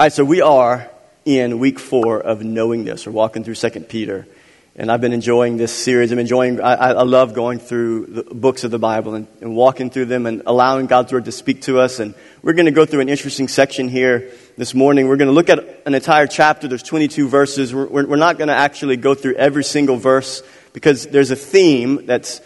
All right, so we are in week four of knowing this, or walking through Second Peter. And I've been enjoying this series. I'm enjoying, I, I love going through the books of the Bible and, and, walking through them and allowing God's Word to speak to us. And we're going to go through an interesting section here this morning. We're going to look at an entire chapter. There's 22 verses. We're, we're not going to actually go through every single verse because there's a theme that's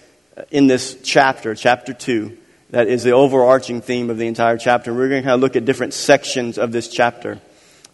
in this chapter, chapter 2, that is the overarching theme of the entire chapter. We're going to kind of look at different sections of this chapter.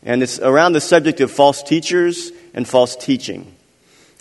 And it's around the subject of false teachers and false teaching.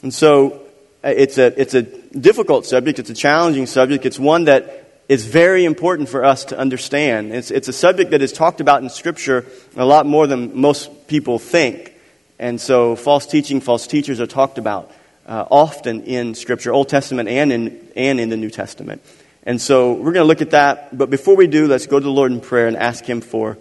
And so uh, it's a, it's a difficult subject, it's a challenging subject, it's one that is very important for us to understand. It's, it's a subject that is talked about in Scripture a lot more than most people think. And so false teaching, false teachers are talked about uh, often in Scripture, Old Testament and in, and in the New Testament. And so we're going to look at that. But before we do, let's go to the Lord in prayer and ask Him for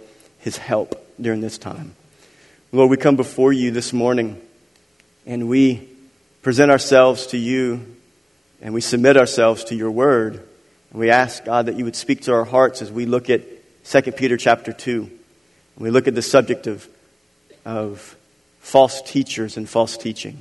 His help during this time. Lord, we come before you this morning and we present ourselves to you and we submit ourselves to your word. And we ask, God, that you would speak to our hearts as we look at 2 Peter chapter 2. And we look at the subject of, of false teachers and false teaching.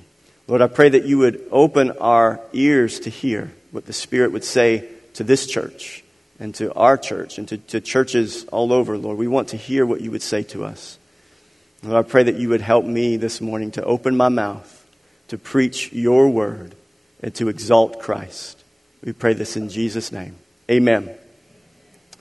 Lord, I pray that you would open our ears to hear what the Spirit would say to this church and to our church and to, to churches all over, Lord. We want to hear what you would say to us. Lord, I pray that you would help me this morning to open my mouth to preach your word and to exalt Christ. We pray this in Jesus' name. Amen.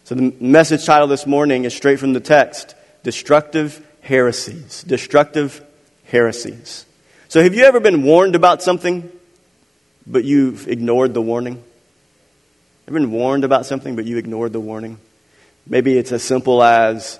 So, the message title this morning is straight from the text Destructive Heresies. Destructive Heresies. So, have you ever been warned about something, but you've ignored the warning? Ever been warned about something, but you ignored the warning? Maybe it's as simple as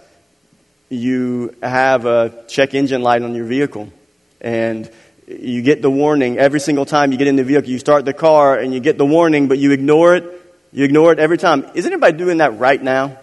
you have a check engine light on your vehicle and you get the warning every single time you get in the vehicle. You start the car and you get the warning, but you ignore it. You ignore it every time. Is anybody doing that right now?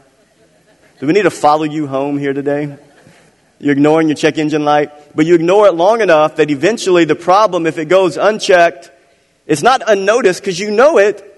Do we need to follow you home here today? You're ignoring your check engine light, but you ignore it long enough that eventually the problem, if it goes unchecked, it's not unnoticed because you know it,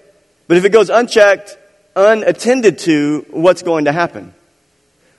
but if it goes unchecked, unattended to, what's going to happen?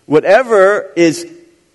Whatever is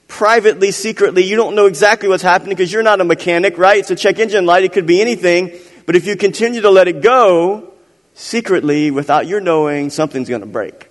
privately, secretly, you don't know exactly what's happening because you're not a mechanic, right? It's a check engine light, it could be anything. But if you continue to let it go, secretly, without your knowing, something's going to break.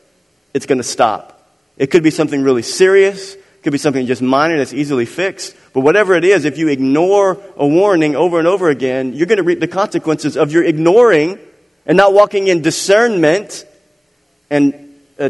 It's going to stop. It could be something really serious, it could be something just minor that's easily fixed. But whatever it is, if you ignore a warning over and over again, you're going to reap the consequences of your ignoring and not walking in discernment and uh,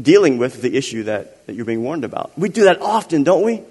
dealing with the issue that, that you're being warned about. We do that often, don't we?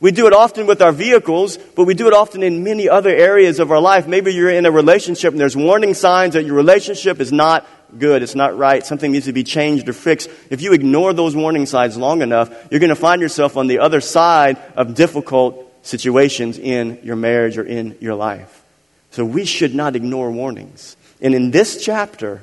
We do it often with our vehicles, but we do it often in many other areas of our life. Maybe you're in a relationship and there's warning signs that your relationship is not good, it's not right, something needs to be changed or fixed. If you ignore those warning signs long enough, you're going to find yourself on the other side of difficult situations in your marriage or in your life. So we should not ignore warnings. And in this chapter,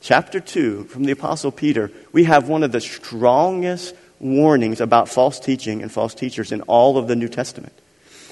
chapter 2 from the Apostle Peter, we have one of the strongest warnings about false teaching and false teachers in all of the New Testament.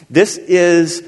This is,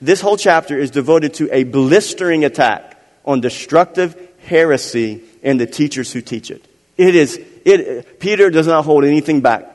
this whole chapter is devoted to a blistering attack on destructive heresy and the teachers who teach it. It is, it, Peter does not hold anything back.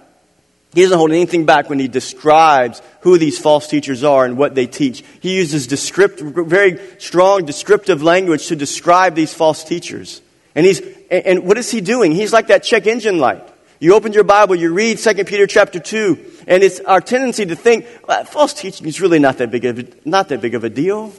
He doesn't hold anything back when he describes who these false teachers are and what they teach. He uses very strong descriptive language to describe these false teachers. And he's, and what is he doing? He's like that check engine light. You open your Bible, you read 2 Peter chapter 2, and it's our tendency to think, well, false teaching is really not that big of a, not that big of a deal.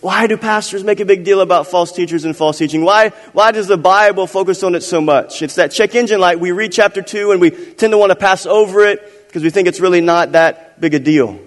Why do pastors make a big deal about false teachers and false teaching? Why, why does the Bible focus on it so much? It's that check engine light. We read chapter 2 and we tend to want to pass over it because we think it's really not that big a deal.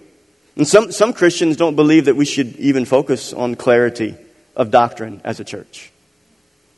And some, some Christians don't believe that we should even focus on clarity of doctrine as a church.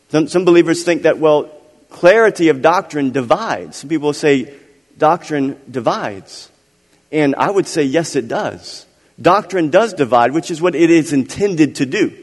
Some, some believers think that, well, clarity of doctrine divides. Some people say doctrine divides. And I would say, yes, it does. Doctrine does divide, which is what it is intended to do.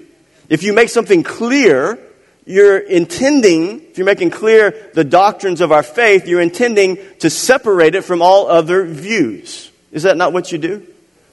If you make something clear, you're intending, if you're making clear the doctrines of our faith, you're intending to separate it from all other views. Is that not what you do?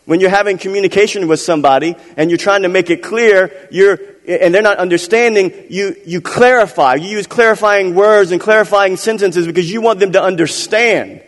When you're having communication with somebody and you're trying to make it clear, you're and they're not understanding, you, you clarify. You use clarifying words and clarifying sentences because you want them to understand.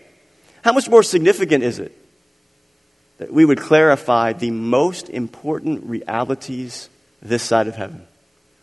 How much more significant is it that we would clarify the most important realities this side of heaven,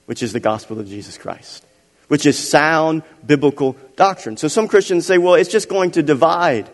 which is the gospel of Jesus Christ, which is sound biblical doctrine. So some Christians say, well, it's just going to divide.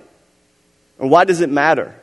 Or why does it matter?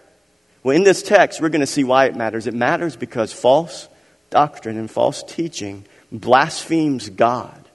Well, in this text, we're going to see why it matters. It matters because false doctrine and false teaching blasphemes God,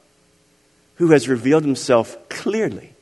who has revealed himself clearly.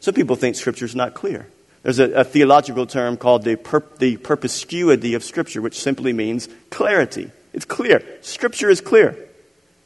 Some people think Scripture is not clear. There's a, a theological term called the, per, the perspicuity of Scripture, which simply means clarity. It's clear. Scripture is clear.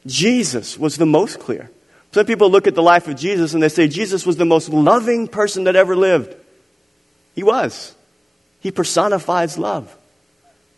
Jesus was the most clear. Some people look at the life of Jesus and they say Jesus was the most loving person that ever lived. He was. He personifies love.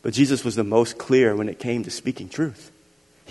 But Jesus was the most clear when it came to speaking truth.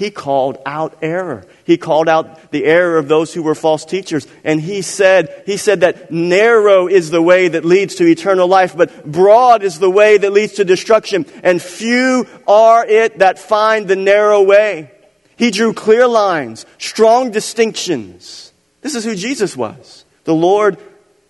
He called out error. He called out the error of those who were false teachers. And he said, he said that narrow is the way that leads to eternal life, but broad is the way that leads to destruction. And few are it that find the narrow way. He drew clear lines, strong distinctions. This is who Jesus was. The Lord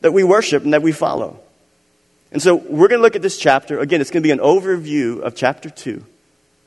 that we worship and that we follow. And so we're going to look at this chapter. Again, it's going to be an overview of chapter 2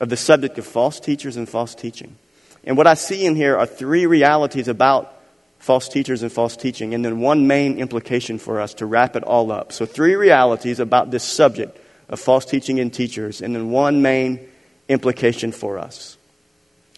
of the subject of false teachers and false teaching. And what I see in here are three realities about false teachers and false teaching, and then one main implication for us to wrap it all up. So, three realities about this subject of false teaching and teachers, and then one main implication for us.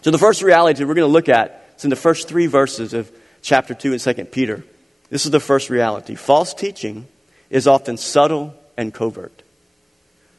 So, the first reality we're going to look at is in the first three verses of chapter 2 and 2 Peter. This is the first reality. False teaching is often subtle and covert.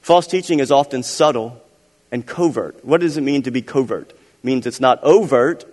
False teaching is often subtle and covert. What does it mean to be covert? It means it's not overt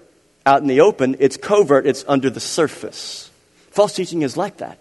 out in the open, it's covert, it's under the surface. False teaching is like that.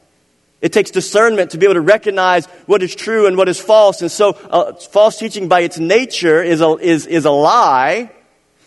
It takes discernment to be able to recognize what is true and what is false. And so, uh, false teaching by its nature is a, is, is a lie.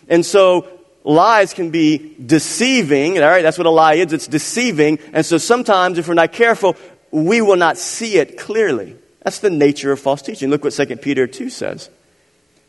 And so, lies can be deceiving. All right, that's what a lie is. It's deceiving. And so, sometimes, if we're not careful, we will not see it clearly. That's the nature of false teaching. Look what 2 Peter 2 says.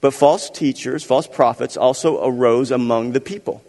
But false teachers, false prophets also arose among the people,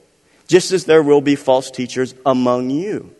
just as there will be false teachers among you,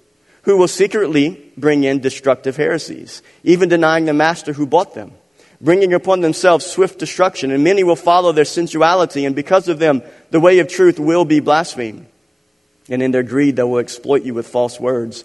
who will secretly bring in destructive heresies, even denying the master who bought them, bringing upon themselves swift destruction. And many will follow their sensuality, and because of them, the way of truth will be blasphemed. And in their greed, they will exploit you with false words.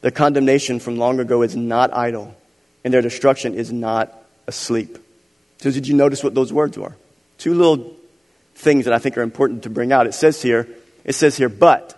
Their condemnation from long ago is not idle, and their destruction is not asleep. So, did you notice what those words were? Two little things that I think are important to bring out. It says here, it says here, but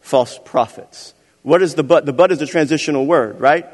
false prophets. What is the but? The but is a transitional word, right?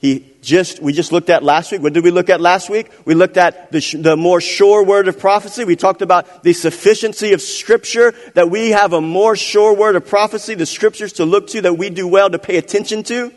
He just, we just looked at last week. What did we look at last week? We looked at the, sh- the more sure word of prophecy. We talked about the sufficiency of scripture, that we have a more sure word of prophecy, the scriptures to look to, that we do well to pay attention to.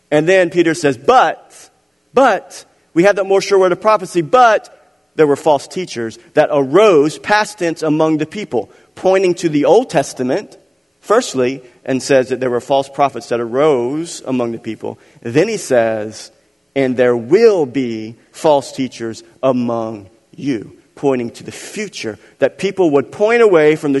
And then Peter says, but, but, we have that more sure word of prophecy, but there were false teachers that arose, past tense, among the people, pointing to the Old Testament, firstly, and says that there were false prophets that arose among the people. Then he says, and there will be false teachers among you, pointing to the future, that people would point away from the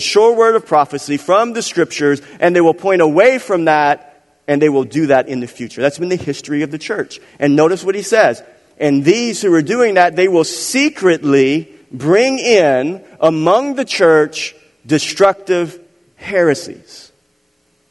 sure word of prophecy, from the scriptures, and they will point away from that, and they will do that in the future. That's been the history of the church. And notice what he says and these who are doing that, they will secretly bring in among the church destructive heresies.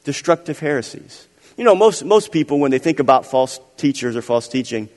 Destructive heresies. You know, most, most people, when they think about false teachers or false teaching,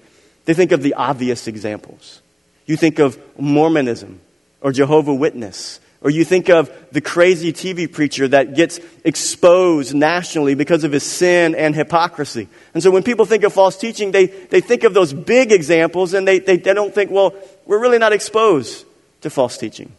they think of the obvious examples. You think of Mormonism or Jehovah Witness or you think of the crazy TV preacher that gets exposed nationally because of his sin and hypocrisy. And so when people think of false teaching, they, they think of those big examples and they, they, they don't think, well, we're really not exposed to false teaching.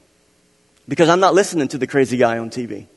Because I'm not listening to the crazy guy on TV.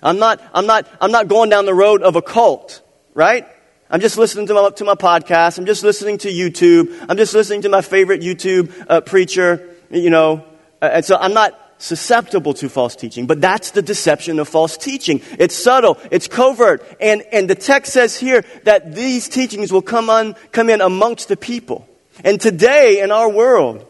I'm not, I'm not, I'm not going down the road of a cult, right? I'm just listening to my, to my podcast. I'm just listening to YouTube. I'm just listening to my favorite YouTube uh, preacher, you know. Uh, and so I'm not, susceptible to false teaching. But that's the deception of false teaching. It's subtle, it's covert. And, and the text says here that these teachings will come, on, come in amongst the people. And today in our world,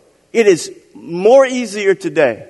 it is more easier today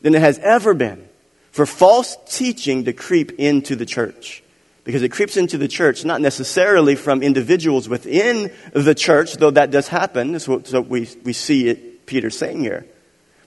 than it has ever been for false teaching to creep into the church. Because it creeps into the church, not necessarily from individuals within the church, though that does happen. That's what, so we, we see it Peter's saying here.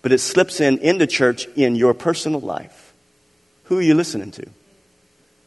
But it slips in into church in your personal life. Who are you listening to?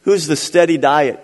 Who's the steady diet?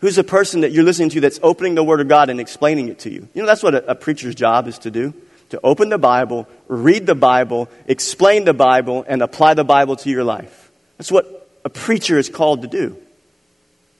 Who's the person that you're listening to that's opening the Word of God and explaining it to you? You know, that's what a, a preacher's job is to do to open the Bible, read the Bible, explain the Bible, and apply the Bible to your life. That's what a preacher is called to do.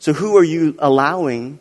So, who are you allowing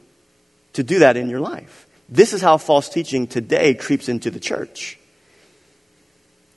to do that in your life? This is how false teaching today creeps into the church.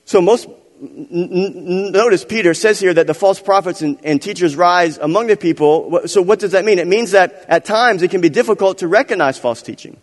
So, most notice Peter says here that the false prophets and, and, teachers rise among the people. So, what does that mean? It means that at times it can be difficult to recognize false teaching.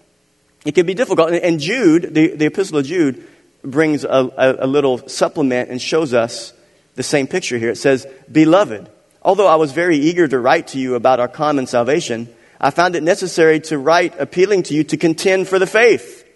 It can be difficult. And Jude, the, the epistle of Jude, brings a, a, a little supplement and shows us the same picture here. It says, Beloved, although I was very eager to write to you about our common salvation, I found it necessary to write appealing to you to contend for the faith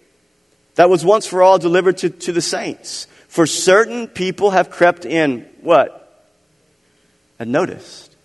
that was once for all delivered to, to the saints. For certain people have crept in, what? And noticed.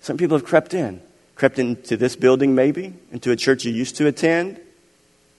Some people have crept in. Crept into this building, maybe, into a church you used to attend,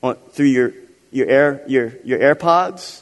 on, through your, your, Air, your, your AirPods,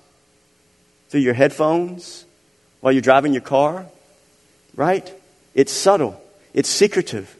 through your headphones, while you're driving your car, right? It's subtle, it's secretive,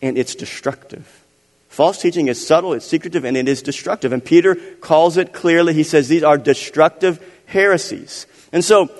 and it's destructive. False teaching is subtle, it's secretive, and it is destructive. And Peter calls it clearly. He says these are destructive heresies. And so,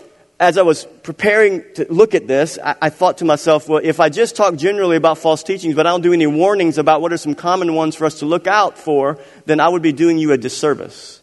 as I was preparing to look at this, I, I, thought to myself, well, if I just talk generally about false teachings, but I don't do any warnings about what are some common ones for us to look out for, then I would be doing you a disservice.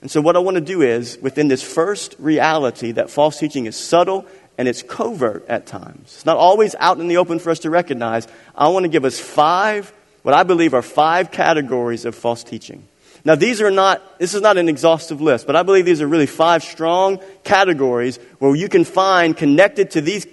And so, what I want to do is, within this first reality that false teaching is subtle and it's covert at times, it's not always out in the open for us to recognize, I want to give us five, what I believe are five categories of false teaching. Now, these are not, this is not an exhaustive list, but I believe these are really five strong categories where you can find connected to these,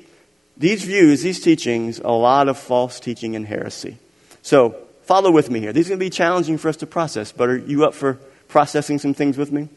these views, these teachings, a lot of false teaching and heresy. So, follow with me here. These are going to be challenging for us to process, but are you up for processing some things with me?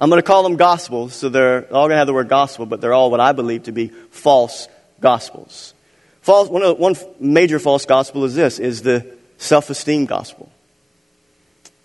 I'm going to call them gospels, so they're all going to have the word gospel, but they're all what I believe to be false gospels. False, one, one major false gospel is this, is the self-esteem gospel.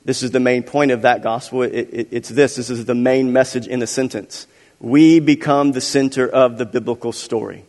This is the main point of that gospel. It, it, it's this. This is the main message in the sentence. We become the center of the biblical story.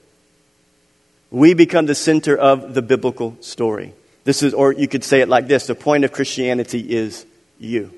We become the center of the biblical story. This is, or you could say it like this the point of Christianity is you.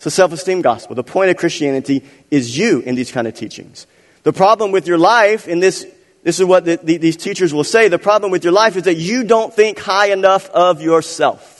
So, self esteem gospel. The point of Christianity is you in these kind of teachings. The problem with your life, in this, this is what the, the, these teachers will say the problem with your life is that you don't think high enough of yourself.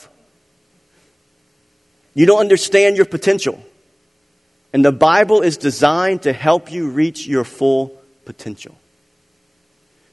You don't understand your potential. And the Bible is designed to help you reach your full potential.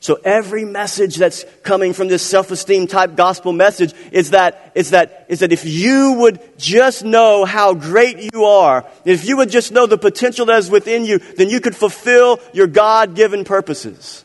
So every message that's coming from this self-esteem type gospel message is that, is that, is that if you would just know how great you are, if you would just know the potential that is within you, then you could fulfill your God-given purposes.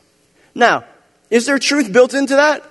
Now, is there truth built into that?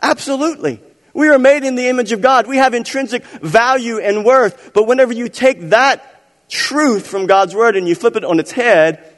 Absolutely. We are made in the image of God. We have intrinsic value and worth. But whenever you take that truth from God's word and you flip it on its head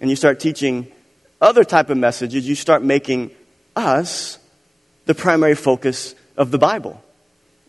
and you start teaching other type of messages, you start making us the primary focus of the Bible.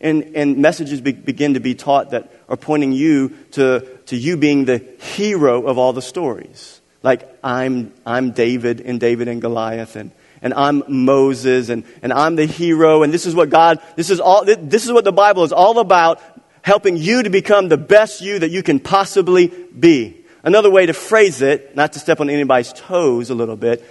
And, and messages be, begin to be taught that are pointing you to, to you being the hero of all the stories. Like, I'm, I'm David and David and Goliath, and and I'm Moses and, and I'm the hero and this is what God, this is all, this is what the Bible is all about, helping you to become the best you that you can possibly be. Another way to phrase it, not to step on anybody's toes a little bit,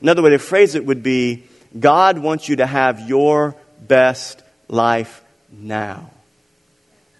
another way to phrase it would be, God wants you to have your best life now.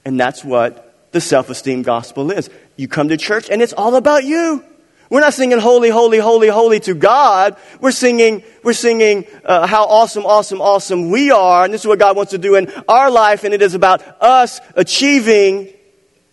And that's what the self-esteem gospel is. You come to church and it's all about you. We're not singing holy, holy, holy, holy to God. We're singing, we're singing uh, how awesome, awesome, awesome we are. And this is what God wants to do in our life. And it is about us achieving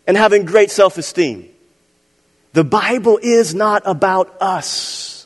and having great self-esteem. The Bible is not about us.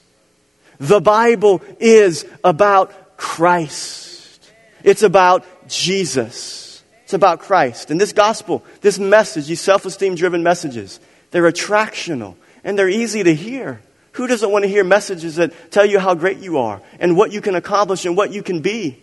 The Bible is about Christ. It's about Jesus. It's about Christ. And this gospel, this message, these self-esteem driven messages, they're attractional and they're easy to hear. Who doesn't want to hear messages that tell you how great you are and what you can accomplish and what you can be?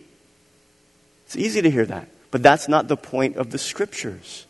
It's easy to hear that. But that's not the point of the scriptures.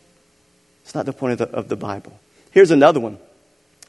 It's not the point of the, of the Bible. Here's another one.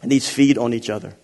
And these feed on each other.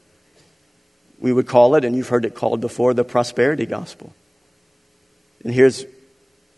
We would call it, and you've heard it called before, the prosperity gospel. And here's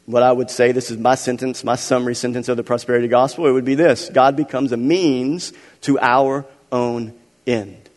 what I would say this is my sentence, my summary sentence of the prosperity gospel. It would be this God becomes a means to our own end.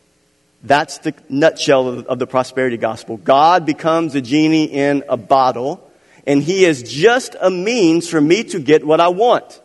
That's the nutshell of, of the prosperity gospel. God becomes a genie in a bottle, and He is just a means for me to get what I want.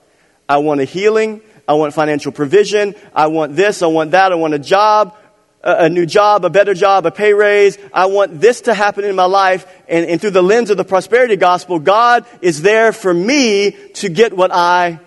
I want a healing. I want financial provision. I want this. I want that. I want a job, a, new job, a better job, a pay raise. I want this to happen in my life. And, and through the lens of the prosperity gospel, God is there for me to get what I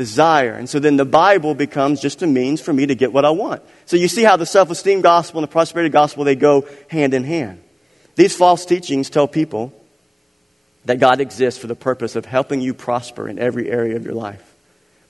desire. And so then the Bible becomes just a means for me to get what I want. So you see how the self esteem gospel and the prosperity gospel, they go hand in hand. These false teachings tell people that God exists for the purpose of helping you prosper in every area of your life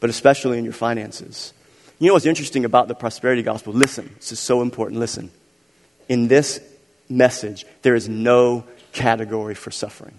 but especially in your finances. You know what's interesting about the prosperity gospel? Listen, this is so important. Listen. In this message, there is no category for suffering.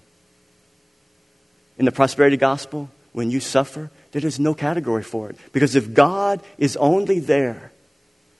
In the prosperity gospel, when you suffer, there is no category for it. Because if God is only there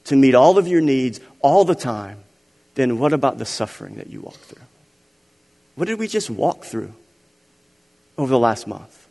to meet all of your needs all the time, then what about the suffering that you walk through? What did we just walk through over the last month?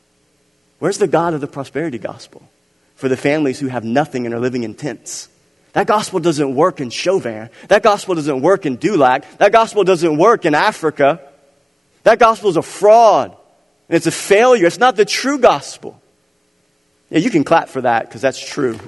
Where's the God of the prosperity gospel for the families who have nothing and are living in tents? That gospel doesn't work in Chauvin. That gospel doesn't work in Dulac. That gospel doesn't work in Africa. That gospel is a fraud. And it's a failure. It's not the true gospel. Yeah, you can clap for that because that's true.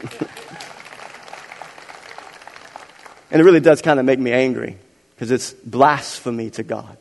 and it really does kind of make me angry because it's blasphemy to God.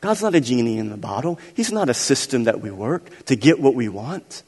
God's not a genie in the bottle. He's not a system that we work to get what we want.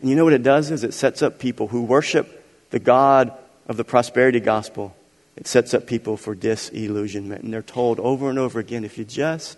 And you know what it does is it sets up people who worship the God of the prosperity gospel. It sets up people for disillusionment. And they're told over and over again, if you just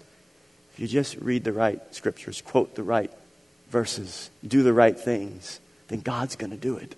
if you just read the right scriptures, quote the right verses, do the right things, then God's going to do it.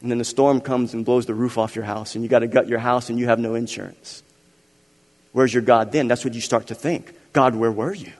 And then the storm comes and blows the roof off your house, and you got to gut your house, and you have no insurance. Where's your God then? That's what you start to think. God, where were you?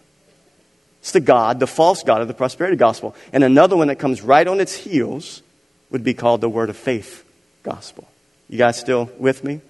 It's the God, the false God of the prosperity gospel. And another one that comes right on its heels would be called the word of faith gospel. You guys still with me?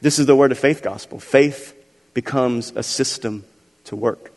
This is the word of faith gospel. Faith becomes a system to work.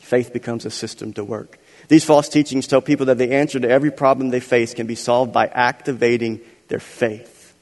Faith becomes a system to work. These false teachings tell people that the answer to every problem they face can be solved by activating their faith.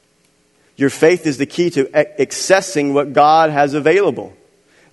Your faith is the key to accessing what God has available.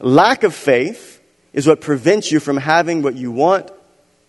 Lack of faith is what prevents you from having what you want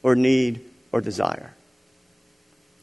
or need or desire.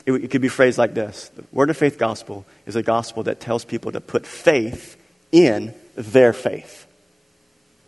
It, could be phrased like this The Word of Faith gospel is a gospel that tells people to put faith in their faith.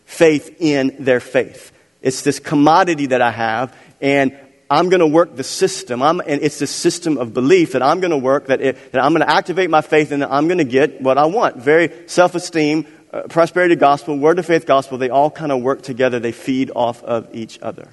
Faith in their faith. It's this commodity that I have, and I'm going to work the system. I'm, and it's the system of belief that I'm going to work, that, it, that I'm going to activate my faith, and that I'm going to get what I want. Very self esteem, uh, prosperity gospel, word of faith gospel, they all kind of work together. They feed off of each other.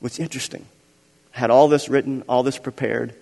What's interesting, I had all this written, all this prepared.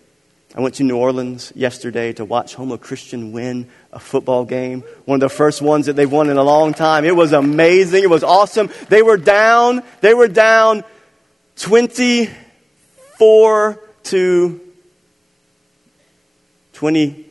I went to New Orleans yesterday to watch Houma Christian win a football game. One of the first ones that they've won in a long time. It was amazing. It was awesome. They were down. They were down 20 4 to 20.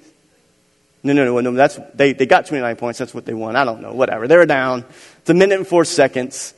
No, no, no, no. That's, they, they got 29 points. That's what they won. I don't know. Whatever. They were down. It's a minute and four seconds.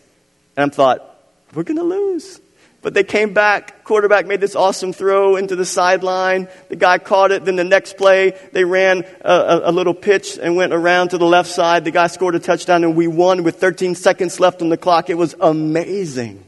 And I thought, we're going to lose. But they came back. Quarterback made this awesome throw into the sideline. The guy caught it. Then the next play, they ran a, a, a, little pitch and went around to the left side. The guy scored a touchdown and we won with 13 seconds left on the clock. It was amazing.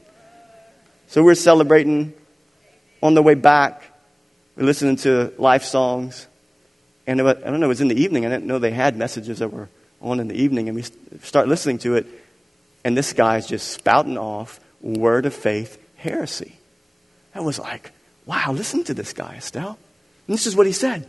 So we're celebrating on the way back, we are listening to life songs. And was, I don't know, it was in the evening. I didn't know they had messages that were on in the evening. And we start listening to it, and this guy's just spouting off word of faith heresy. I was like, wow, listen to this guy, Estelle. And this is what he said.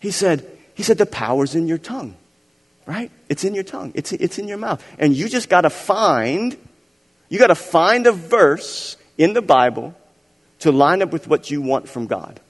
He said, he said, the power's in your tongue, right? It's in your tongue. It's, it's in your mouth. And you just got to find, you got to find a verse in the Bible to line up with what you want from God.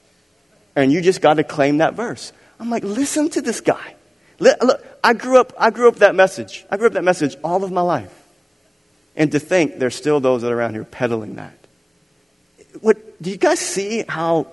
And you just got to claim that verse. I'm like, listen to this guy. Look, I grew up, I grew up that message. I grew up that message all of my life. And to think there's still those that are around here peddling that. What, do you guys see how,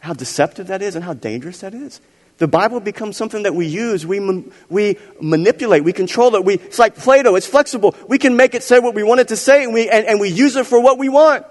how deceptive that is and how dangerous that is. The Bible becomes something that we use, we, we manipulate, we control it. We, it's like Play Doh, it's flexible. We can make it say what we want it to say, and we, and, and we use it for what we want.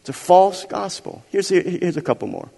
It's a false gospel. Here's, here's a couple more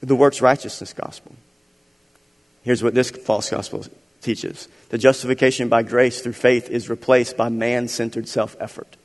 the works righteousness gospel. Here's what this false gospel teaches the justification by grace through faith is replaced by man centered self effort.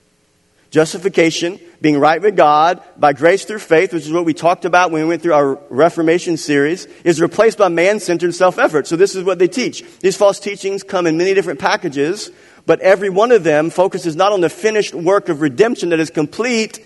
Justification, being right with God by grace through faith, which is what we talked about when we went through our Reformation series, is replaced by man centered self effort. So, this is what they teach. These false teachings come in many different packages, but every one of them focuses not on the finished work of redemption that is complete,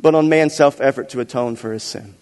but on man's self effort to atone for his sin.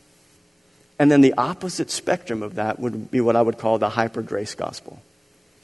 And then the opposite spectrum of that would be what I would call the hyper grace gospel.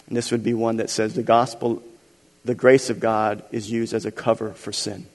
And this would be one that says the gospel, the grace of God, is used as a cover for sin.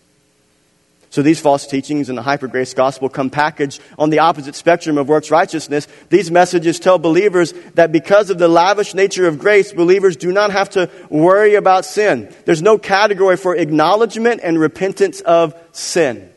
So these false teachings in the hyper grace gospel come packaged on the opposite spectrum of works righteousness. These messages tell believers that because of the lavish nature of grace, believers do not have to worry about sin. There's no category for acknowledgement and repentance of sin.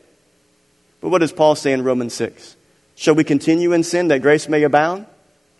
But what does Paul say in Romans 6? Shall we continue in sin that grace may abound?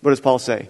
What does Paul say?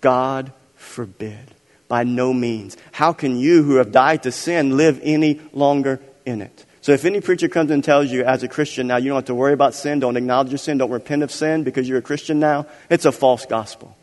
God forbid. By no means. How can you who have died to sin live any longer in it? So if any preacher comes and tells you as a Christian now you don't have to worry about sin, don't acknowledge your sin, don't repent of sin because you're a Christian now, it's a false gospel.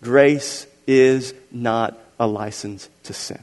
Grace is not a license to sin.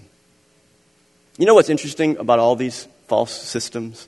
You know what's interesting about all these false systems?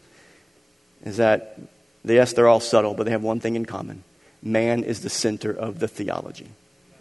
Is that, yes, they're all subtle, but they have one thing in common man is the center of the theology.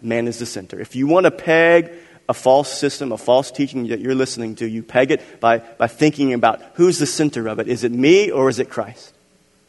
Man is the center. If you want to peg a false system, a false teaching that you're listening to, you peg it by, by thinking about who's the center of it. Is it me or is it Christ?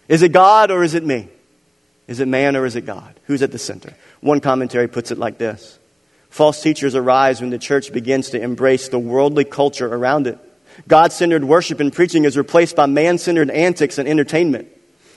Is it God or is it me? Is it man or is it God? Who's at the center? One commentary puts it like this False teachers arise when the church begins to embrace the worldly culture around it. God centered worship and preaching is replaced by man centered antics and entertainment.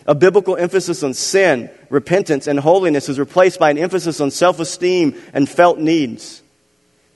A biblical emphasis on sin, repentance, and holiness is replaced by an emphasis on self esteem and felt needs.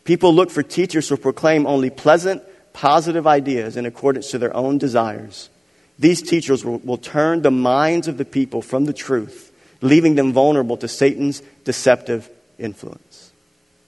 People look for teachers who proclaim only pleasant, positive ideas in accordance to their own desires. These teachers will, will, turn the minds of the people from the truth, leaving them vulnerable to Satan's deceptive influence.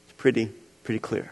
It's pretty, pretty clear.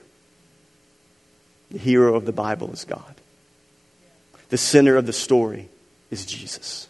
The hero of the Bible is God. The center of the story is Jesus.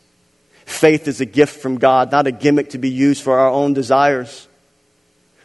Faith is a gift from God, not a gimmick to be used for our own desires.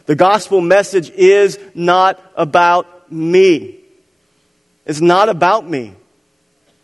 The gospel message is not about me. It's not about me.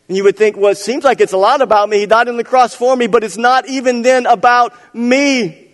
And you would think, well, it seems like it's a lot about me. He died on the cross for me, but it's not even then about me.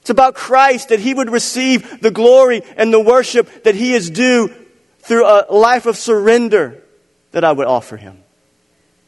It's about Christ, that He would receive the glory and the worship that He is due through a life of surrender that I would offer Him.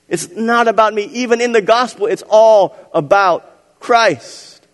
It's not about me. Even in the gospel, it's all about Christ.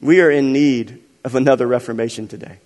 We are in need of another reformation today.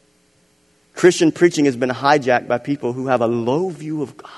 Christian preaching has been hijacked by people who have a low view of God,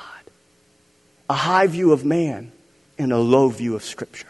a high view of man, and a low view of Scripture.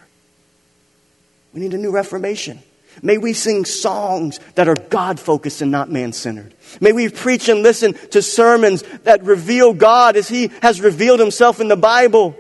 We need a new reformation. May we sing songs that are God focused and not man centered. May we preach and listen to sermons that reveal God as He has revealed Himself in the Bible.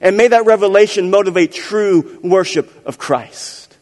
And may that revelation motivate true worship of Christ.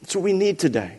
That's what we need today.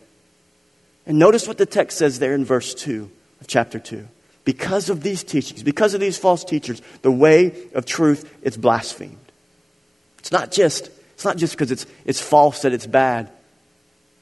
And notice what the text says there in verse 2 of chapter 2. Because of these teachings, because of these false teachers, the way of truth is blasphemed. It's not just, it's not just because it's, it's false that it's bad.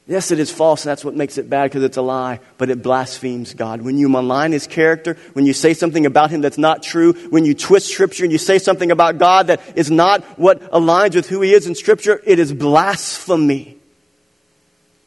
Yes, it is false, and that's what makes it bad because it's a lie, but it blasphemes God. When you malign His character, when you say something about Him that's not true, when you twist Scripture and you say something about God that is not what aligns with who He is in Scripture, it is blasphemy.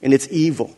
And it's evil.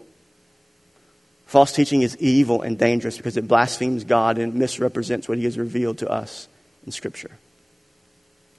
False teaching is evil and dangerous because it blasphemes God and misrepresents what He has revealed to us in Scripture.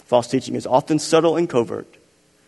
False teaching is often subtle and covert.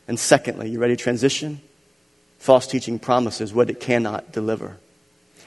And secondly, you ready to transition? False teaching promises what it cannot deliver.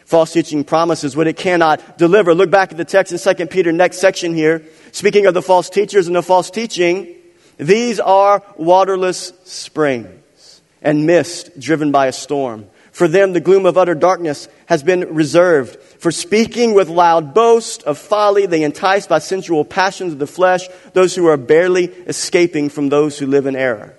False teaching promises what it cannot deliver. Look back at the text in 2 Peter, next section here. Speaking of the false teachers and the false teaching, these are waterless springs and mist driven by a storm. For them, the gloom of utter darkness has been reserved. For speaking with loud boast of folly, they entice by sensual passions of the flesh those who are barely escaping from those who live in error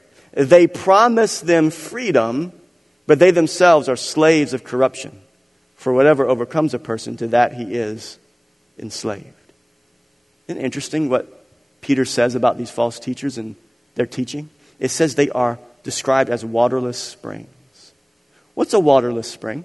They promise them freedom, but they themselves are slaves of corruption. For whatever overcomes a person, to that he is enslaved. Isn't it interesting what Peter says about these false teachers and their teaching? It says they are described as waterless springs. What's a waterless spring?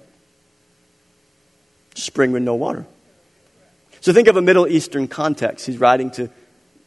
Spring with no water. So think of a Middle Eastern context. He's writing to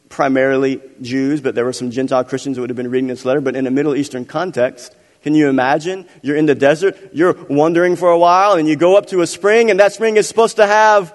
primarily Jews, but there were some Gentile Christians that would have been reading this letter. But in a Middle Eastern context, can you imagine? You're in the desert, you're wandering for a while, and you go up to a spring, and that spring is supposed to have.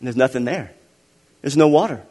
And there's nothing there. There's no water.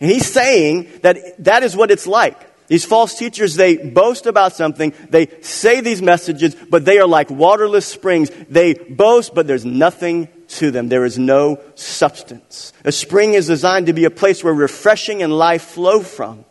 And he's saying that that is what it's like. These false teachers, they boast about something, they say these messages, but they are like waterless springs. They boast, but there's nothing to them. There is no substance. A spring is designed to be a place where refreshing and life flow from,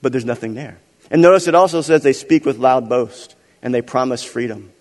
but there's nothing there. And notice it also says they speak with loud boast and they promise freedom.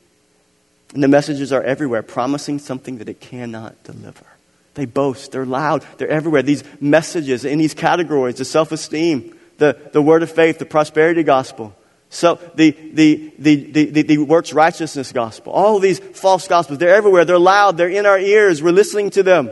And the messages are everywhere, promising something that it cannot deliver. They boast, they're loud, they're everywhere. These messages in these categories the self esteem, the, the word of faith, the prosperity gospel, so the, the, the, the, the, works righteousness gospel, all these false gospels, they're everywhere. They're loud. They're in our ears. We're listening to them.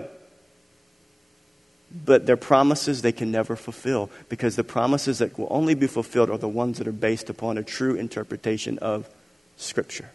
But their promises they can never fulfill because the promises that will only be fulfilled are the ones that are based upon a true interpretation of Scripture.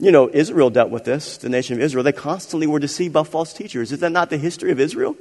You know, Israel dealt with this, the nation of Israel. They constantly were deceived by false teachers. Is that not the history of Israel?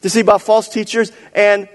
Deceived by false teachers and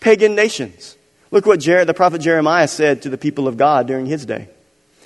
pagan nations. Look what Jer- the prophet Jeremiah said to the people of God during his day.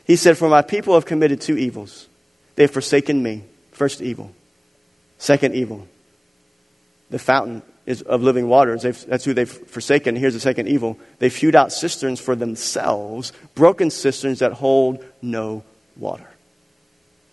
He said, For my people have committed two evils. They have forsaken me. First evil. Second evil. The fountain is of living waters. They've, that's who they've forsaken. Here's the second evil. They've hewed out cisterns for themselves, broken cisterns that hold no water.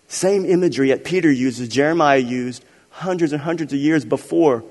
Same imagery that Peter uses, Jeremiah used hundreds and hundreds of years before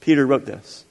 Peter wrote this.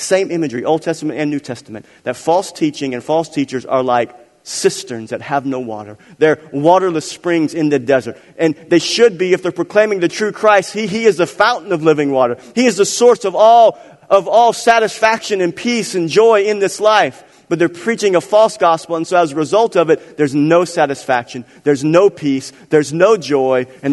Same imagery, Old Testament and New Testament, that false teaching and false teachers are like cisterns that have no water. They're waterless springs in the desert. And they should be if they're proclaiming the true Christ. He, he is the fountain of living water. He is the source of all, of all satisfaction and peace and joy in this life. But they're preaching a false gospel, and so as a result of it, there's no satisfaction, there's no peace, there's no joy, and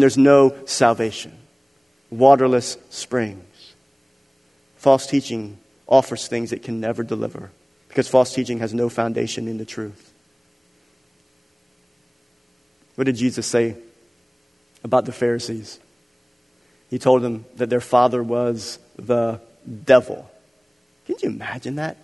there's no salvation. Waterless springs. False teaching offers things it can never deliver because false teaching has no foundation in the truth. What did Jesus say about the Pharisees? He told them that their father was the devil. Can you imagine that?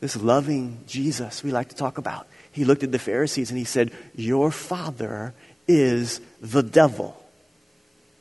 This loving Jesus we like to talk about. He looked at the Pharisees and he said, Your father is the devil.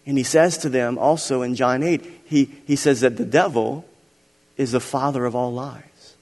And he says to them also in John 8, he, he says that the devil is the father of all lies.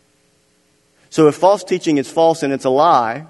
So if false teaching is false and it's a lie,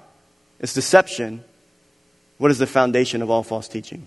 it's deception, what is the foundation of all false teaching?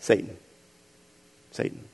Satan. Satan.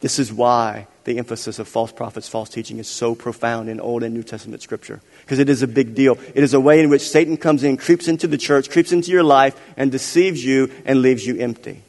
This is why the emphasis of false prophets, false teaching is so profound in Old and New Testament scripture. Because it is a big deal. It is a way in which Satan comes in, creeps into the church, creeps into your life, and deceives you and leaves you empty.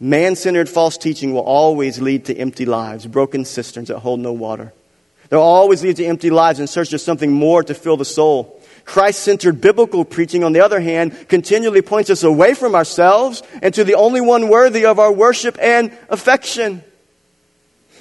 Man centered false teaching will always lead to empty lives, broken cisterns that hold no water. They'll always lead to empty lives in search of something more to fill the soul. Christ centered biblical preaching, on the other hand, continually points us away from ourselves and to the only one worthy of our worship and affection.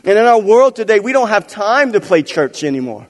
And in our world today, we don't have time to play church anymore.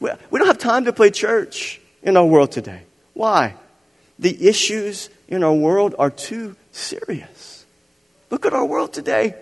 We don't have time to play church in our world today. Why? The issues in our world are too serious. Look at our world today.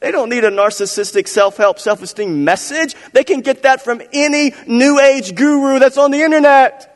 They don't need a narcissistic self help, self esteem message. They can get that from any new age guru that's on the internet.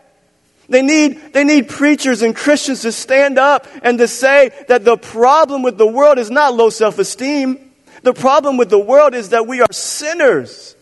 They need, they need preachers and Christians to stand up and to say that the problem with the world is not low self esteem. The problem with the world is that we are sinners,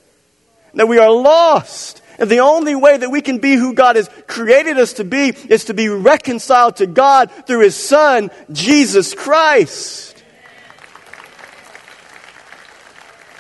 that we are lost, and the only way that we can be who God has created us to be is to be reconciled to God through His Son, Jesus Christ.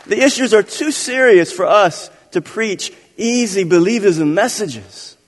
The issues are too serious for us to preach easy believism messages.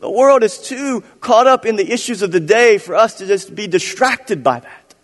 The world is too caught up in the issues of the day for us to just be distracted by that.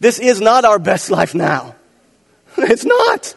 This is not our best life now. It's not.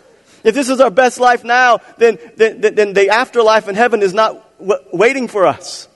If this is our best life now, then, then, then the afterlife in heaven is not w- waiting for us.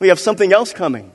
We have something else coming.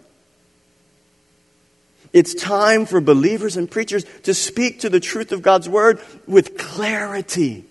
It's time for believers and preachers to speak to the truth of God's word with clarity.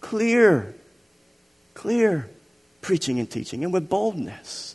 Clear, clear preaching and teaching, and with boldness.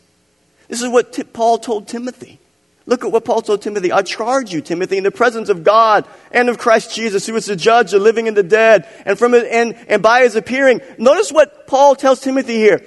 This is what Paul told Timothy. Look at what Paul told Timothy. I charge you, Timothy, in the presence of God and of Christ Jesus, who is the judge, of the living and the dead, and from and, and by his appearing. Notice what Paul tells Timothy here.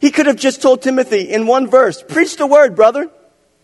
He could have just told Timothy in one verse, preach the word, brother.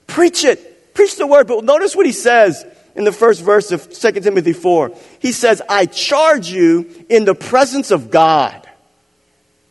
Preach it. Preach the word. But notice what he says in the first verse of 2 Timothy 4. He says, I charge you in the presence of God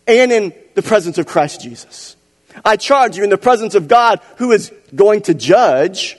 and in the presence of Christ Jesus. I charge you in the presence of God who is going to judge.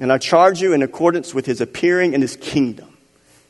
And I charge you in accordance with his appearing in his kingdom.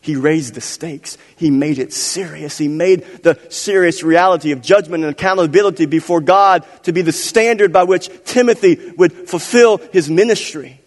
He raised the stakes. He made it serious. He made the serious reality of judgment and accountability before God to be the standard by which Timothy would fulfill his ministry.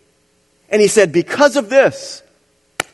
And he said, Because of this,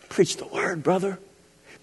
preach the word, brother.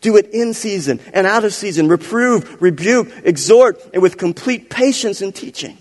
Do it in season and out of season. Reprove, rebuke, exhort, and with complete patience in teaching.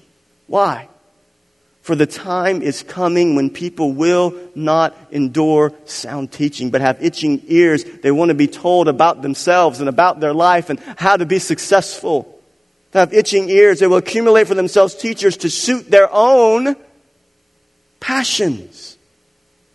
Why? For the time is coming when people will not endure sound teaching, but have itching ears. They want to be told about themselves and about their life and how to be successful. They have itching ears. They will accumulate for themselves teachers to suit their own passions.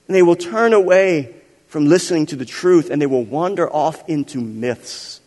And they will turn away from listening to the truth and they will wander off into myths.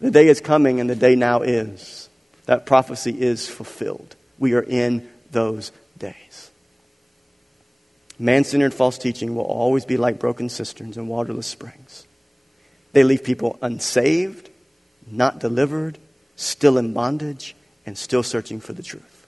The day is coming and the day now is. That prophecy is fulfilled. We are in those days. Man centered false teaching will always be like broken cisterns and waterless springs. They leave people unsaved, not delivered, still in bondage, and still searching for the truth.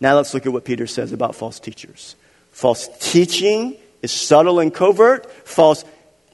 Now let's look at what Peter says about false teachers. False teaching is subtle and covert. False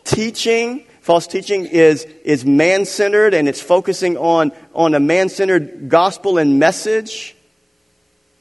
teaching False teaching is, is man centered and it's focusing on, on a man centered gospel and message.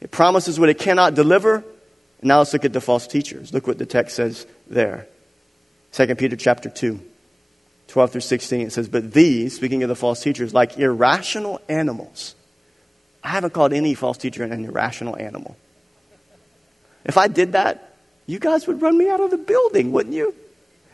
It promises what it cannot deliver. And now let's look at the false teachers. Look what the text says there. 2 Peter chapter 2, 12 through 16. It says, But these, speaking of the false teachers, like irrational animals. I haven't called any false teacher an irrational animal. If I did that, you guys would run me out of the building, wouldn't you?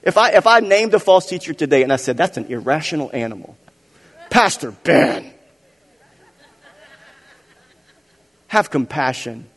If I, if I named a false teacher today and I said, that's an irrational animal, Pastor Ben, have compassion.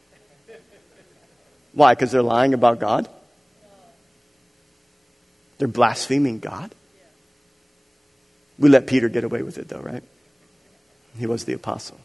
Why? Because they're lying about God? They're blaspheming God? We let Peter get away with it, though, right? He was the apostle.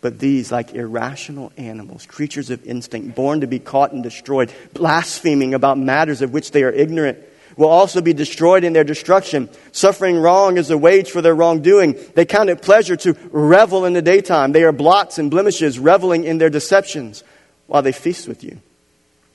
But these, like irrational animals, creatures of instinct, born to be caught and destroyed, blaspheming about matters of which they are ignorant, will also be destroyed in their destruction. Suffering wrong as a wage for their wrongdoing. They count it pleasure to revel in the daytime. They are blots and blemishes, reveling in their deceptions while they feast with you.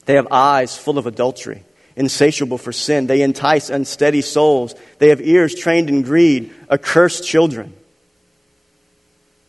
They have eyes full of adultery, insatiable for sin. They entice unsteady souls. They have ears trained in greed, accursed children.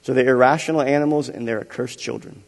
So they're irrational animals and they're accursed children.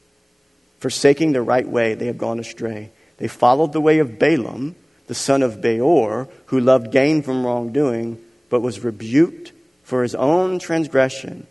Forsaking the right way, they have gone astray. They followed the way of Balaam, the son of Beor, who loved gain from wrongdoing, but was rebuked for his own transgression.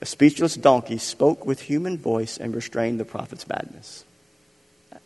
A speechless donkey spoke with human voice and restrained the prophet's madness.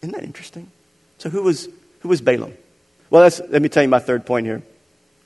Isn't that interesting? So who was, who was Balaam? Well, let me tell you my third point here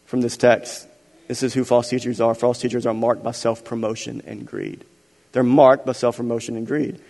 from this text. This is who false teachers are. False teachers are marked by self promotion and greed. They're marked by self promotion and greed.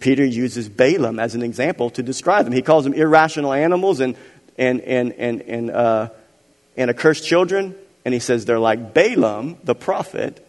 Peter uses Balaam as an example to describe them. He calls them irrational animals and, and, and, and, and, uh, and accursed children. And he says they're like Balaam, the prophet,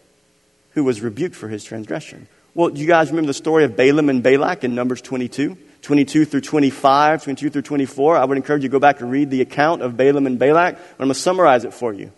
who was rebuked for his transgression. Well, do you guys remember the story of Balaam and Balak in Numbers 22? 22 through 25, 22 through 24. I would encourage you to go back and read the account of Balaam and Balak. I'm going to summarize it for you.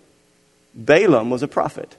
Balaam was a prophet.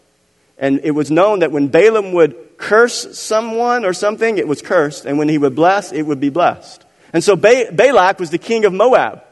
And it was known that when Balaam would curse someone or something, it was cursed. And when he would bless, it would be blessed. And so ba- Balak was the king of Moab.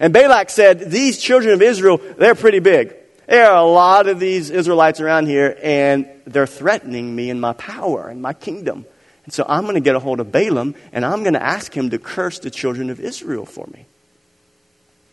And Balak said, These children of Israel, they're pretty big. There are a lot of these Israelites around here, and they're threatening me and my power and my kingdom. And so I'm going to get a hold of Balaam, and I'm going to ask him to curse the children of Israel for me.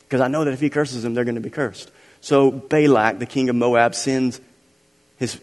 Because I know that if he curses them, they're going to be cursed. So Balak, the king of Moab, sends his,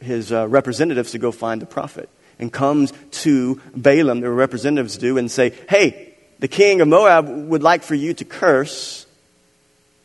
his uh, representatives to go find the prophet and comes to Balaam, the representatives do, and say, Hey, the king of Moab would like for you to curse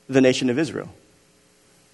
the nation of Israel.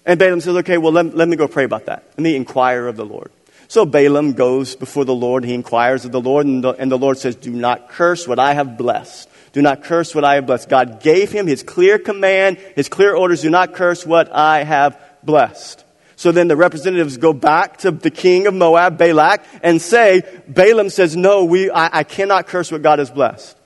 And Balaam says, Okay, well, let, let me go pray about that. Let me inquire of the Lord. So Balaam goes before the Lord. He inquires of the Lord, and the, and the Lord says, Do not curse what I have blessed. Do not curse what I have blessed. God gave him his clear command, his clear orders do not curse what I have blessed. So then the representatives go back to the king of Moab, Balak, and say, Balaam says, No, we, I, I cannot curse what God has blessed.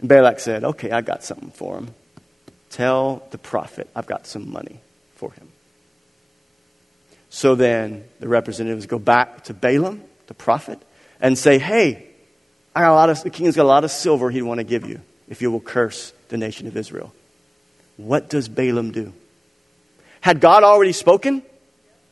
And Balak said, Okay, I got something for him. Tell the prophet I've got some money for him. So then the representatives go back to Balaam, the prophet, and say, Hey, I got a lot of, the king's got a lot of silver he'd want to give you if you will curse the nation of Israel. What does Balaam do? Had God already spoken?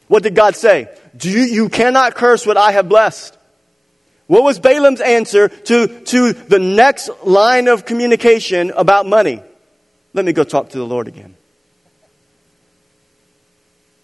What did God say? Do you, you cannot curse what I have blessed. What was Balaam's answer to, to the next line of communication about money? Let me go talk to the Lord again.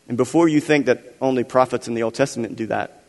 And before you think that only prophets in the Old Testament do that,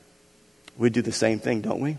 we do the same thing, don't we?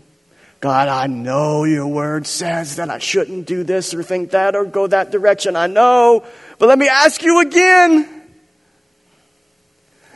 God, I know your word says that I shouldn't do this or think that or go that direction. I know. But let me ask you again.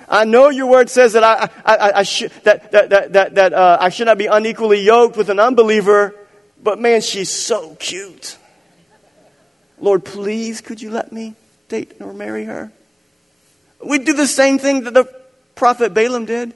I know your word says that I, I, I, I should, that, that, that, that, that uh, I should not be unequally yoked with an unbeliever, but man, she's so cute. Lord, please, could you let me date or marry her? We do the same thing that the prophet Balaam did.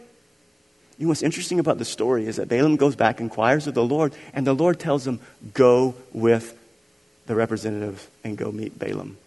You know what's interesting about the story is that Balaam goes back, inquires of the Lord, and the Lord tells him, Go with the representative and go meet Balaam.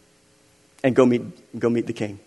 And go meet, go meet the king.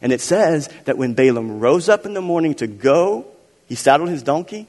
And it says that when Balaam rose up in the morning to go, he saddled his donkey.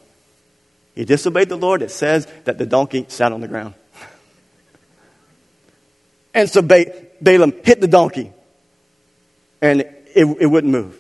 He disobeyed the Lord. It says that the donkey sat on the ground. and so ba- Balaam hit the donkey, and it, it wouldn't move.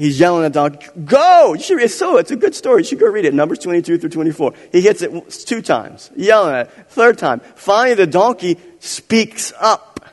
He's yelling at the donkey, go! You should, it's so, it's a good story. You should go read it. Numbers 22 through 24. He hits it two times, yelling at it. Third time. Finally, the donkey speaks up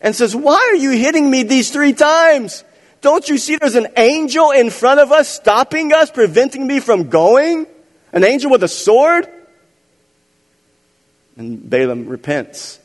and says, why are you hitting me these three times? Don't you see there's an angel in front of us stopping us, preventing me from going? An angel with a sword? And Balaam repents.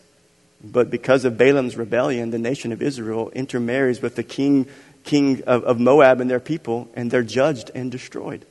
But because of Balaam's rebellion, the nation of Israel intermarries with the king king of, of Moab and their people, and they're judged and destroyed.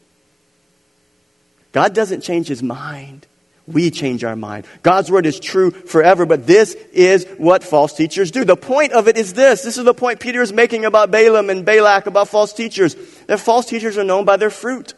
God doesn't change his mind. We change our mind. God's word is true forever, but this is what false teachers do. The point of it is this. This is the point Peter is making about Balaam and Balak, about false teachers. That false teachers are known by their fruit.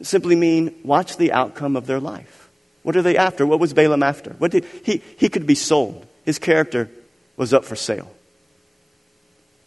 It simply mean, watch the outcome of their life. What are they after? What was Balaam after? What did, he, he could be sold. His character was up for sale.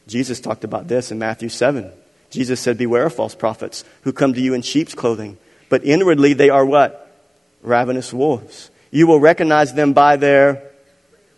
Jesus talked about this in Matthew 7. Jesus said, Beware of false prophets who come to you in sheep's clothing, but inwardly they are what? Ravenous wolves. You will recognize them by their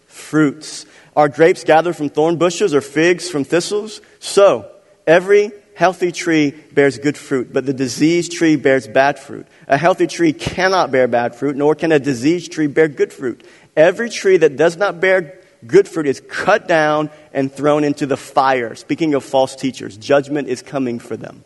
fruits. Are grapes gathered from thorn bushes or figs from thistles? So, every healthy tree bears good fruit, but the diseased tree bears bad fruit. A healthy tree cannot bear bad fruit, nor can a diseased tree bear good fruit. Every tree that does not bear good fruit is cut down and thrown into the fire. Speaking of false teachers, judgment is coming for them.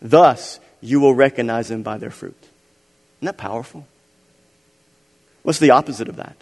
Thus, you will recognize them by their fruit. Isn't that powerful? What's the opposite of that?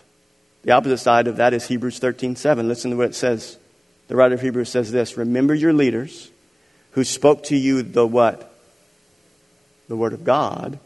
The opposite side of that is Hebrews 13 7. Listen to what it says. The writer of Hebrews says this Remember your leaders who spoke to you the what? The Word of God.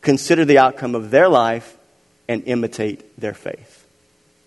Consider the outcome of their life and imitate their faith.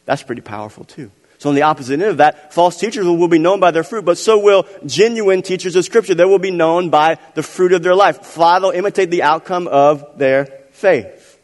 That's pretty powerful too. So on the opposite end of that, false teachers will be known by their fruit, but so will genuine teachers of scripture. They will be known by the fruit of their life. Follow, imitate the outcome of their faith.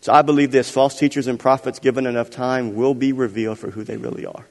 So I believe this, false teachers and prophets, given enough time, will be revealed for who they really are.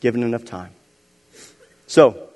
Given enough time. So,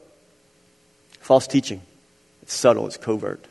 false teaching. It's subtle, it's covert.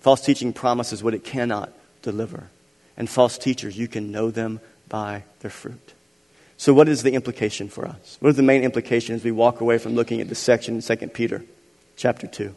False teaching promises what it cannot deliver. And false teachers, you can know them by their fruit. So, what is the implication for us? What are the main implications as we walk away from looking at this section in 2 Peter chapter 2?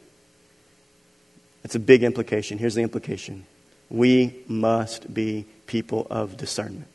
It's a big implication. Here's the implication we must be people of discernment.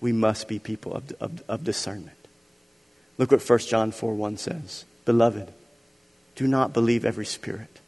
we must be people of, of, of discernment. Look what 1 John 4 1 says Beloved, do not believe every spirit,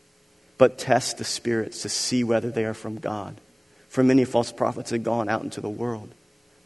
but test the spirits to see whether they are from God. For many false prophets have gone out into the world.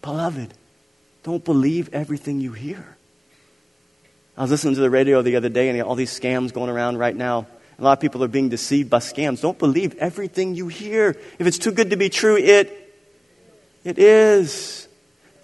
Beloved, don't believe everything you hear. I was listening to the radio the other day, and all these scams going around right now. A lot of people are being deceived by scams. Don't believe everything you hear. If it's too good to be true, it, it is.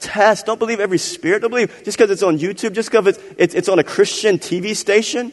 Test. Don't believe every spirit. Don't believe just because it's on YouTube, just because it's, it's, it's on a Christian TV station,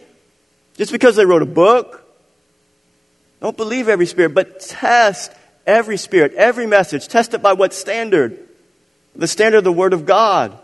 just because they wrote a book. Don't believe every spirit, but test every spirit, every message. Test it by what standard? The standard of the Word of God.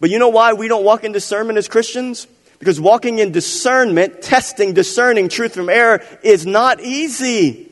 But you know why we don't walk in discernment as Christians? Because walking in discernment, testing, discerning truth from error is not easy.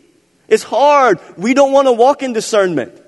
It's hard. We don't want to walk in discernment.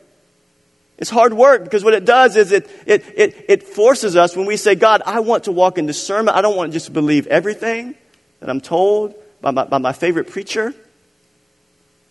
It's hard work because what it does is it, it, it, it forces us when we say, God, I want to walk in discernment. I don't want to just believe everything that I'm told by my, by my favorite preacher.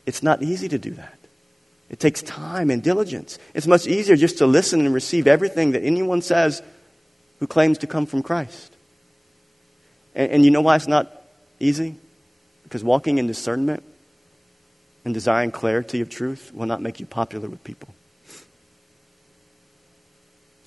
It's not easy to do that. It takes time and diligence. It's much easier just to listen and receive everything that anyone says who claims to come from Christ. And, and you know why it's not easy? Because walking in discernment and desiring clarity of truth will not make you popular with people.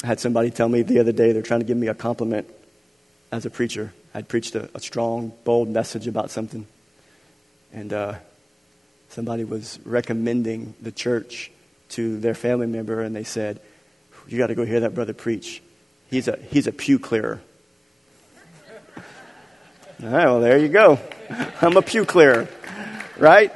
I had somebody tell me the other day they're trying to give me a compliment as a preacher. I'd preached a, a strong, bold message about something. And uh, somebody was recommending the church to their family member, and they said, You got to go hear that brother preach. He's a, he's a pew clearer. All right, well, there you go. I'm a pew clearer, right?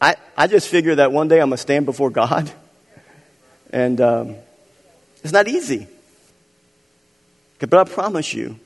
I, I just figure that one day I'm going to stand before God, and um, it's not easy. But I promise you,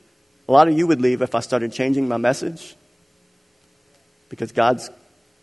a lot of you would leave if I started changing my message because God's,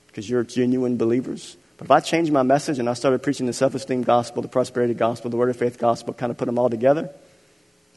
because you're genuine believers. But if I changed my message and I started preaching the self esteem gospel, the prosperity gospel, the word of faith gospel, kind of put them all together,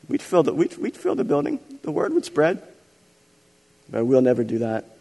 we'd fill the, we'd, we'd fill the building. The word would spread. But we'll never do that.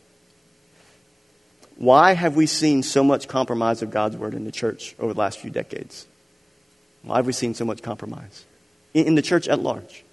Why have we seen so much compromise of God's word in the church over the last few decades? Why have we seen so much compromise? In the church at large.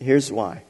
Here's why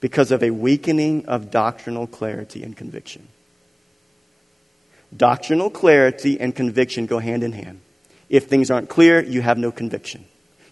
because of a weakening of doctrinal clarity and conviction. Doctrinal clarity and conviction go hand in hand. If things aren't clear, you have no conviction.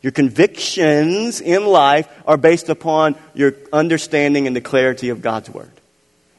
Your convictions in life are based upon your understanding and the clarity of God's Word.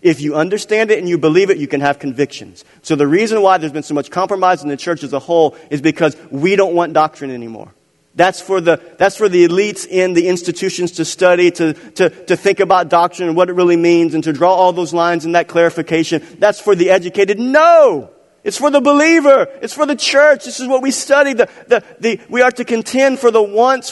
If you understand it and you believe it, you can have convictions. So the reason why there's been so much compromise in the church as a whole is because we don't want doctrine anymore. That's for the, that's for the elites in the institutions to study, to, to, to think about doctrine and what it really means, and to draw all those lines and that clarification. That's for the educated. No! It's for the believer. It's for the church. This is what we study. The, the, the, we are to contend for the once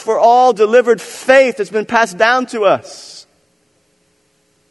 for all delivered faith that's been passed down to us.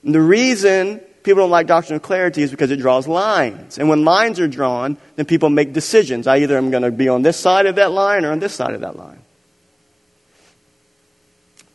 And the reason people don't like doctrinal clarity is because it draws lines. And when lines are drawn, then people make decisions. I either am going to be on this side of that line or on this side of that line.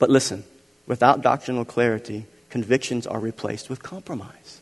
But listen, without doctrinal clarity, convictions are replaced with compromise.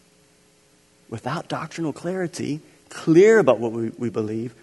Without doctrinal clarity, clear about what we, we believe,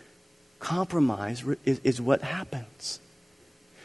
compromise is, is what happens.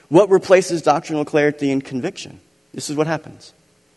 What replaces doctrinal clarity and conviction? This is what happens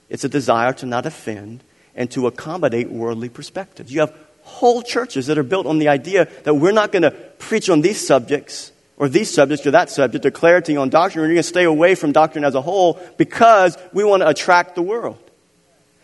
it's a desire to not offend and to accommodate worldly perspectives. You have whole churches that are built on the idea that we're not going to preach on these subjects or these subjects or that subject or clarity on doctrine. We're going to stay away from doctrine as a whole because we want to attract the world.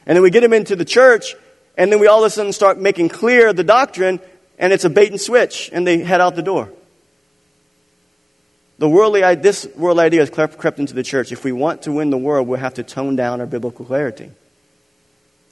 And then we get them into the church, and then we all of a sudden start making clear the doctrine, and it's a bait and switch, and they head out the door. The worldly, this world idea has crept into the church. If we want to win the world, we'll have to tone down our biblical clarity.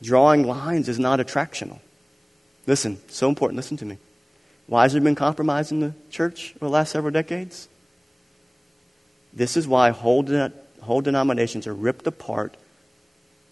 Drawing lines is not attractional. Listen, so important. Listen to me. Why has there been compromise in the church over the last several decades? This is why whole, de- whole denominations are ripped apart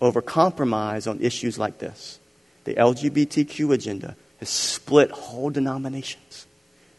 over compromise on issues like this. The LGBTQ agenda has split whole denominations.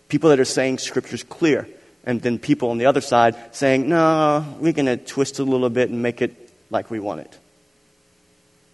People that are saying Scripture's clear, and then people on the other side saying, no, we're going to twist it a little bit and make it like we want it.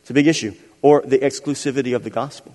It's a big issue. Or the exclusivity of the gospel.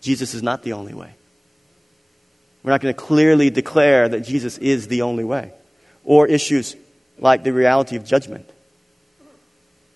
Jesus is not the only way. We're not going to clearly declare that Jesus is the only way. Or issues like the reality of judgment.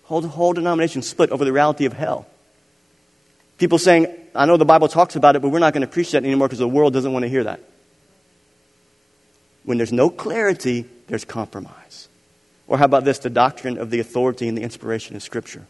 Whole, whole denomination split over the reality of hell. People saying, I know the Bible talks about it, but we're not going to preach that anymore because the world doesn't want to hear that. When there's no clarity, there's compromise. Or how about this the doctrine of the authority and the inspiration of Scripture?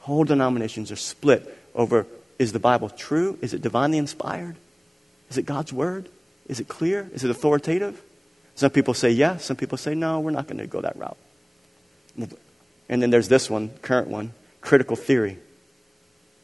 Whole denominations are split over is the Bible true? Is it divinely inspired? Is it God's word? Is it clear? Is it authoritative? Some people say yes, some people say no, we're not going to go that route. And then there's this one, current one, critical theory.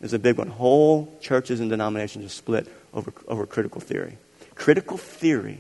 There's a big one. Whole churches and denominations are split over, over critical theory. Critical theory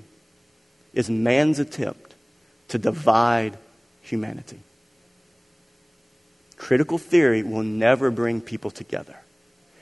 is man's attempt to divide humanity. Critical theory will never bring people together.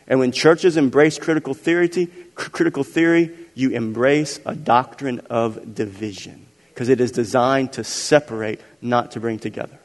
And when churches embrace critical theory, critical theory, you embrace a doctrine of division because it is designed to separate, not to bring together.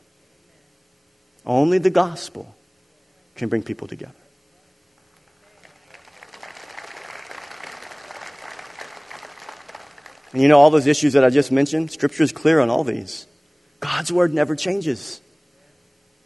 Only the gospel can bring people together. And you know, all those issues that I just mentioned, Scripture is clear on all these. God's word never changes,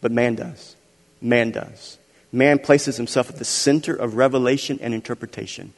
but man does. Man does man places himself at the center of revelation and interpretation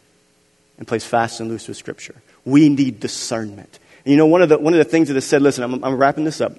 and plays fast and loose with Scripture. We need discernment. And you know, one of the, one of the things that is said, listen, I'm, I'm wrapping this up.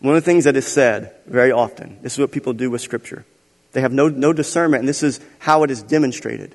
One of the things that is said very often, this is what people do with Scripture. They have no, no discernment, and this is how it is demonstrated.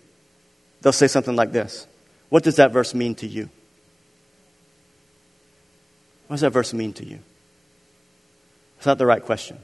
They'll say something like this What does that verse mean to you? What does that verse mean to you? It's not the right question.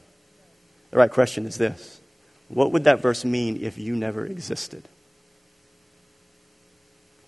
The right question is this what would that verse mean if you never existed?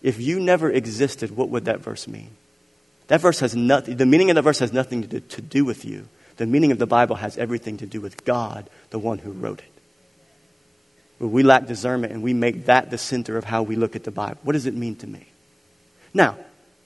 If you never existed, what would that verse mean? That verse has nothing, the meaning of the verse has nothing to do, to do with you. The meaning of the Bible has everything to do with God, the one who wrote it. But we lack discernment and we make that the center of how we look at the Bible. What does it mean to me? Now,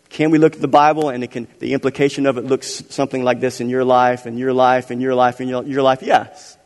can we look at the Bible and it can, the implication of it looks something like this in your life, and your life, and your life, and your, your life? Yes.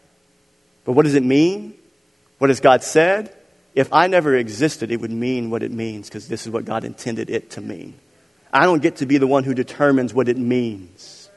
But what does it mean? What has God said? If I never existed, it would mean what it means because this is what God intended it to mean. I don't get to be the one who determines what it means.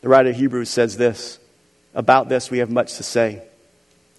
The writer of Hebrews says this About this, we have much to say.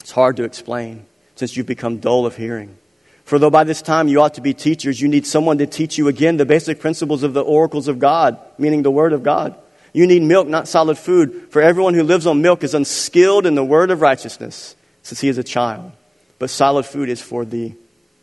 It's hard to explain since you've become dull of hearing. For though by this time you ought to be teachers, you need someone to teach you again the basic principles of the oracles of God, meaning the Word of God. You need milk, not solid food. For everyone who lives on milk is unskilled in the word of righteousness, since he is a child. But solid food is for the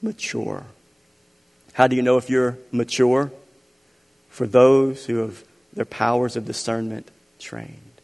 mature. How do you know if you're mature? For those who have their powers of discernment trained.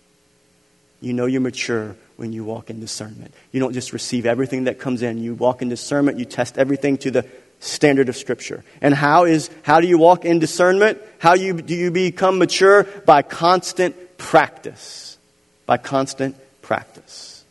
You know you're mature when you walk in discernment. You don't just receive everything that comes in. You walk in discernment, you test everything to the standard of Scripture. And how, is, how do you walk in discernment? How you, do you become mature? By constant practice. By constant practice.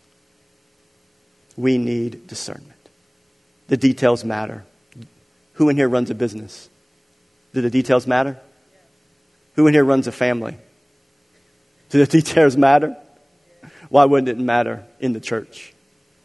We need discernment. The details matter. Who in here runs a business? Do the details matter? Who in here runs a family? Do the details matter? Why wouldn't it matter in the church?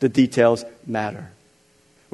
The details matter.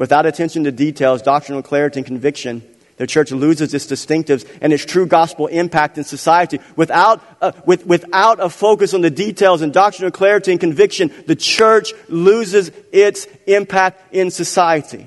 Without attention to details, doctrinal clarity, and conviction, the church loses its distinctives and its true gospel impact in society. Without a, with, without a focus on the details and doctrinal clarity and conviction, the church loses its impact in society.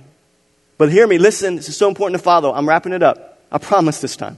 But hear me, listen, this is so important to follow. I'm wrapping it up. I promise this time.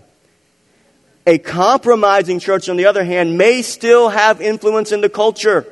A compromising church, on the other hand, may still have influence in the culture.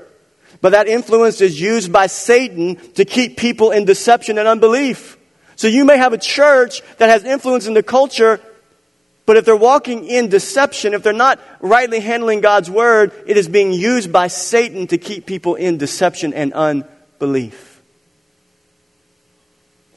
But that influence is used by Satan to keep people in deception and unbelief. So you may have a church that has influence in the culture, but if they're walking in deception, if they're not rightly handling God's word, it is being used by Satan to keep people in deception and unbelief.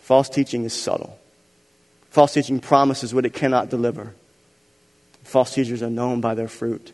False teaching is subtle. False teaching promises what it cannot deliver. False teachers are known by their fruit.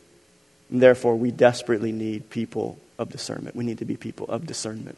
And therefore, we desperately need people of discernment. We need to be people of discernment.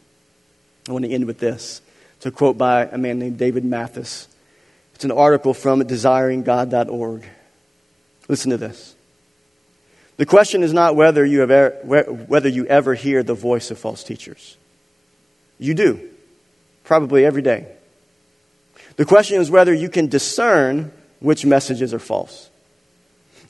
I want to end with this. It's a quote by a man named David Mathis. It's an article from desiringgod.org. Listen to this. The question is not whether you, have er, whether you ever hear the voice of false teachers. You do, probably every day. The question is whether you can discern which messages are false.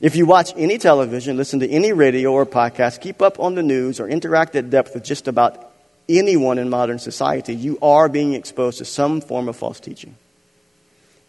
If you watch any television, listen to any radio or podcast, keep up on the news, or interact at depth with just about anyone in modern society, you are being exposed to some form of false teaching.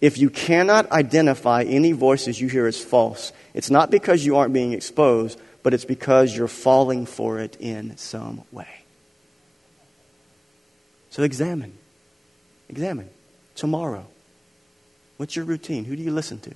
If you cannot identify any voices you hear as false, it's not because you aren't being exposed, but it's because you're falling for it in some way. So examine. Examine. Tomorrow. What's your routine? Who do you listen to?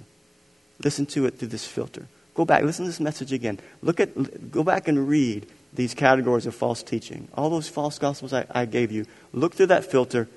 Listen to it through this filter. Go back, listen to this message again. Look at, go back and read these categories of false teaching. All those false gospels I, I gave you. Look through that filter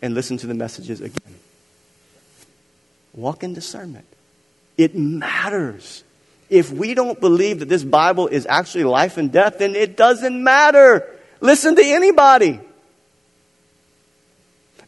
and listen to the messages again. Walk in discernment. It matters. If we don't believe that this Bible is actually life and death, then it doesn't matter. Listen to anybody.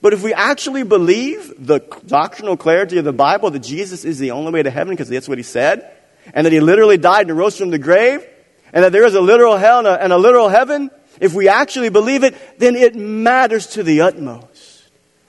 But if we actually believe the doctrinal clarity of the Bible that Jesus is the only way to heaven because that's what he said, and that he literally died and rose from the grave, and that there is a literal hell and a, and a literal heaven, if we actually believe it, then it matters to the utmost.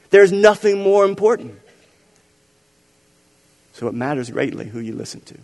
There's nothing more important. So it matters greatly who you listen to.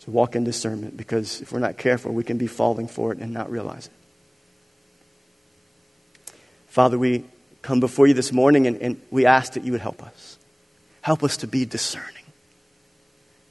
So walk in discernment because if we're not careful, we can be falling for it and not realize it. Father, we come before you this morning and, and we ask that you would help us. Help us to be discerning.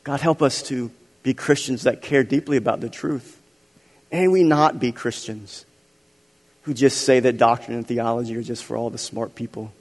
God, help us to be Christians that care deeply about the truth. May we not be Christians who just say that doctrine and theology are just for all the smart people.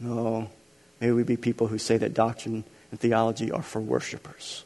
No. May we be people who say that doctrine and theology are for worshipers.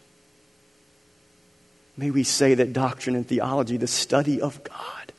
May we say that doctrine and theology, the study of God,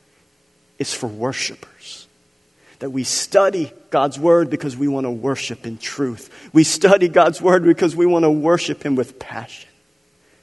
is for worshipers that we study God's Word because we want to worship in truth. We study God's Word because we want to worship Him with passion,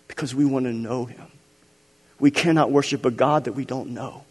because we want to know Him. We cannot worship a God that we don't know.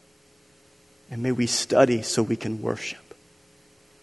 And may we study so we can worship.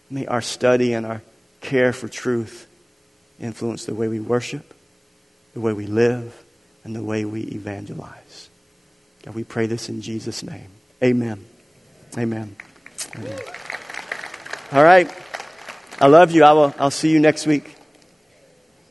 May our study and our care for truth influence the way we worship, the way we live, and the way we evangelize. God, we pray this in Jesus' name. Amen. Amen. Amen. All right. I love you. I will, I'll see you next week.